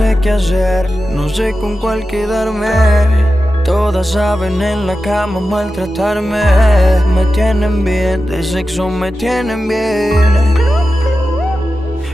no sé qué hacer, no sé con cuál quedarme. Todas saben en la cama maltratarme. Me tienen bien, de sexo me tienen bien.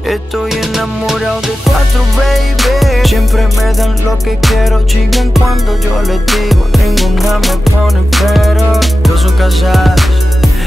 Estoy enamorado de cuatro, baby. Siempre me dan lo que quiero, chingan cuando yo les digo. Ninguna me pone pero. Dos son casadas,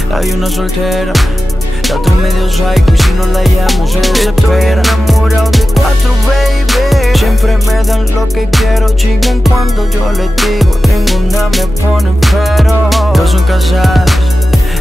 hay una soltera. La otra medio psycho y si no la llamo se desespera. Estoy enamorado de cuatro, baby. Siempre me dan lo que quiero Chingan cuando yo les digo Ninguna me pone pero Dos son casadas,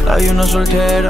hay una soltera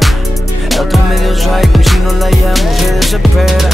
La otra medio psycho y si no la llamo se desespera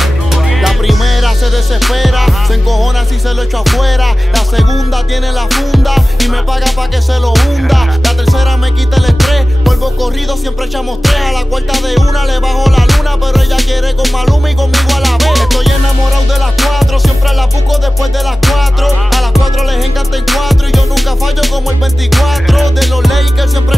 la primera se desespera, se encojona si se lo echo afuera. La segunda tiene la funda y me paga pa' que se lo hunda. La tercera me quita el estrés, vuelvo corrido, siempre echamos tres. A la cuarta de una le bajo la luna, pero ella quiere con Maluma y conmigo a la vez. Estoy enamorado de las cuatro, siempre la busco después de las cuatro. A las cuatro les encanta el cuatro y yo nunca fallo como el 24. De los Lakers siempre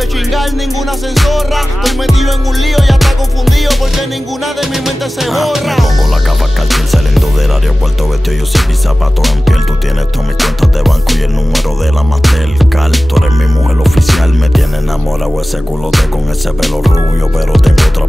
de chingar ninguna censorra. Estoy metido en un lío, ya está confundido porque ninguna de mi mente se borra. Pongo la capa cartier saliendo del aeropuerto Vestido yo sin mis zapatos en piel Tú tienes todas mis cuentas de banco y el número de la Mastercard Tú eres mi mujer oficial Me tiene enamorado ese culote con ese pelo rubio Pero tengo otra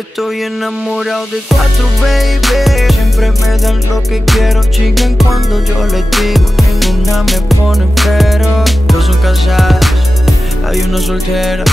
Estoy enamorado de cuatro, baby. Siempre me dan lo que quiero, chingan cuando yo les digo. Ninguna me pone pero. Dos son casadas, hay una soltera.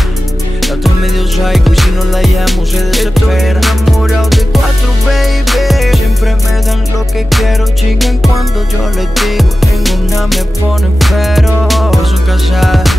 La otra medio psycho y si no la llamo se desespera. Estoy enamorado de cuatro, baby. Siempre me dan lo que quiero, chingan cuando yo les digo. Ninguna me pone pero. Dos son casadas,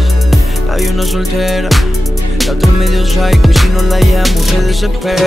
hay una soltera. La otra medio psycho y si no la llamo se desespera.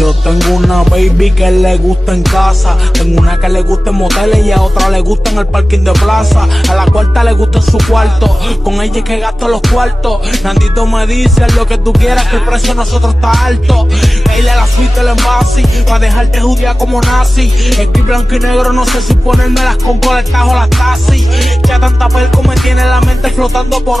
Tengo una baby que le gusta en casa. Tengo una que le gusta en moteles y a otra le gusta en el parking de plaza. A la cuarta le gusta en su cuarto. Con ella es que gasto los cuartos. Nandito me dice lo que tú quieras, que el precio de nosotros está alto. Baile la suite el envase. Pa' dejarte judía como nazi. Estoy blanco y negro, no sé si ponérmelas con coletas o las taxis. Ya tanta perco me tiene la mente flotando por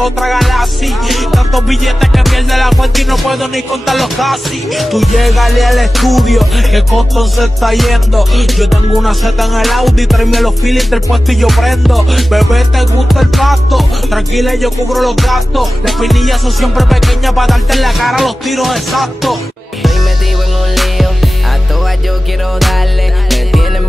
otra galaxia. Tantos billetes que pierde la cuenta y no puedo ni contarlos casi. Tú llegale al estudio, que Coston se está yendo. Yo tengo una seta en el Audi, tráeme los feelings del puesto y yo prendo. Bebé, te gusta el pasto, tranquila, yo cubro los gastos. Las pinillas son siempre pequeñas para darte en la cara los tiros exactos. Estoy metido en un lío, a todas yo quiero darle. Me tienen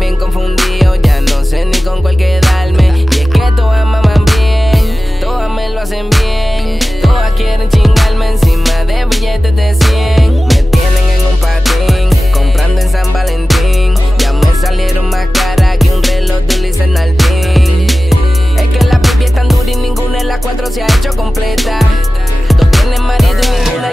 bien confundido, ya no sé ni con cuál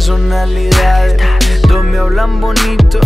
Dos me hablan bonito,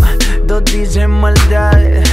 dos dicen maldades.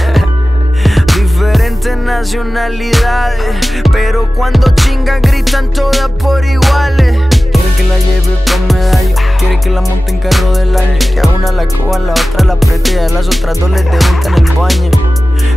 Diferentes nacionalidades, pero cuando chingan gritan todas por iguales. Quiere que la lleve con medallo, quiere que la monte en carro del año. Que a una la coja, a la otra la apriete y a las otras dos les debuta en el baño.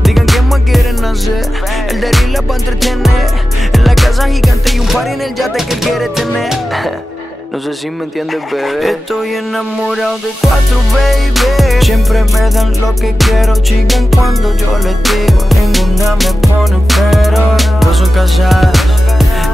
Digan qué más quieren hacer, el de la para entretener. En la casa gigante y un par en el yate que él quiere tener. No sé si me entiendes, bebé. Estoy enamorado de cuatro, baby. Siempre me dan lo que quiero, chingan cuando yo les digo. Ninguna me pone pero. Dos son casadas,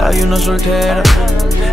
hay una soltera.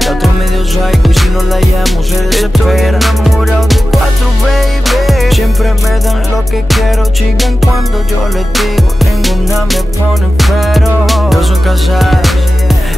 La otra medio psycho y si no la llamo se desespera. Estoy enamorado de cuatro, baby. Siempre me dan lo que quiero, chingan cuando yo les digo. Ninguna me pone pero. Dos son casadas,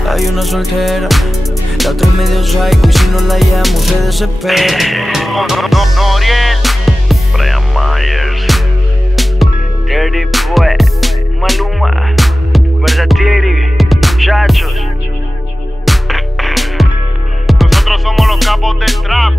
hay una soltera. La otra medio psycho y si no la llamo se desespera. No, no, no, no Ariel Brian Myers Dirty Boy Maluma Versatiri Muchachos Nosotros somos los capos del trap.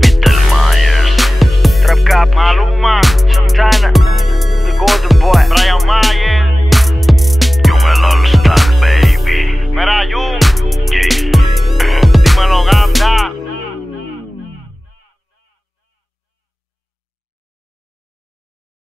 Peter Myers. Trap Cap. Maluma. Santana. The Golden Boy. Brian Myers